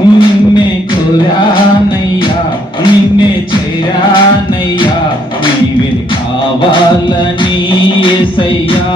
నిన్నే కోరానయ్యా నిన్నే చేరానయ్యా నీవే కావాలని ఎసయ్యా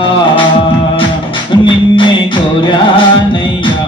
నిన్నే కోరానయ్యా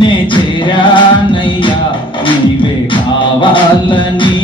నే చేరానయ్యా నీవే కావాలని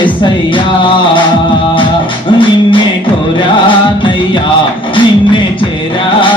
ఎసయ్యా నిన్నే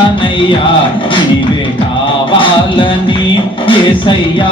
చేరానయ్యా నీవే కావాలని ఏసయ్యా.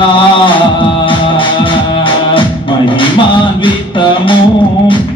మహిమాన్వితము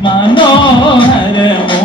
మనోహరము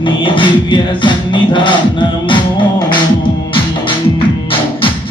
నీ దివ్య సన్నిధానము.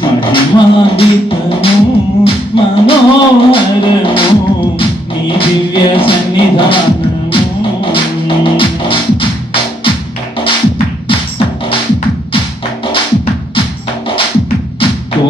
మహిమాన్వితము మనోహరము నీ దివ్య సన్నిధానము.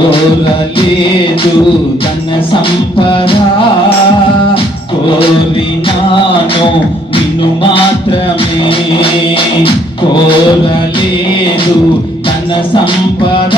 కోరలేదు తన సంపద. కోరినాను నిన్ను మాత్రమే. కోరలేదు తన సంపద.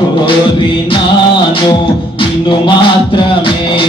కోరినాను నిన్ను మాత్రమే.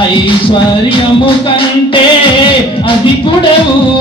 ఐశ్వర్యము కంటే అది కూడవు.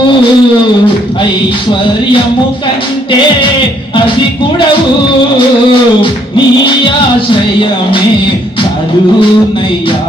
ఐశ్వర్యము కంటే అది కూడవు. నీ ఆశ్రయమే చదువునయ్యా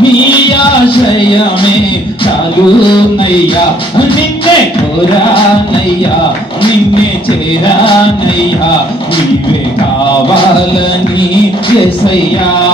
నీ ఆశ్రయమే చదువునయ్యా నిన్నే కోరానయ్యా. నిన్నే చేరానయ్యా. నీవే కావాలని ఎసయ్యా.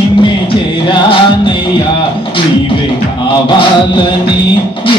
నిన్నే చేరానయ్యా నీవే కావాలని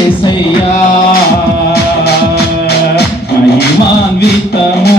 ఎసయ్యా మహిమాన్వితము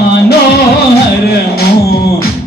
మనోహరము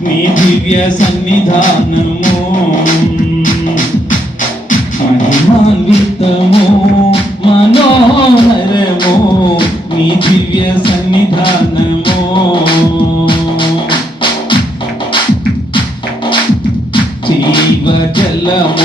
నీ దివ్య సన్నిధానము.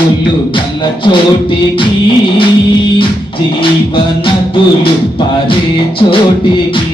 జలములు కల చోటికి జీవనదులు పరే చోటికి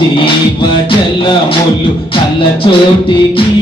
జీవ జలములు కల చోటికి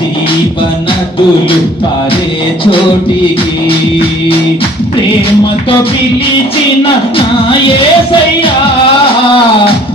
జీవనదులు పరే చోటికి. ప్రేమతో పిలిచిన నా యేసయ్యా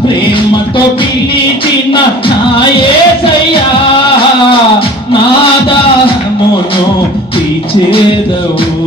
ప్రేమతో పిలిచిన నాయే తీర్చేదవు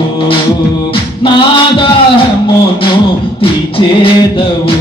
నా దాహమును తీర్చేదవు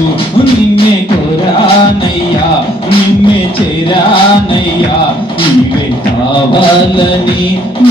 నిన్నే కోరానయ్యా నిన్నే చేరానయ్యా నీవే కావాలని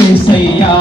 ఎసయ్యా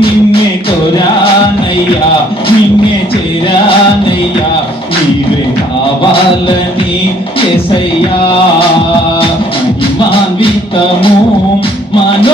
నిన్నే కొరానయ్యా నిన్నే చేరానయ్యా నీవే కావాలని ఎసయ్యా మహిమాన్వితము మన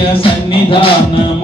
నీ దివ్య సన్నిధానము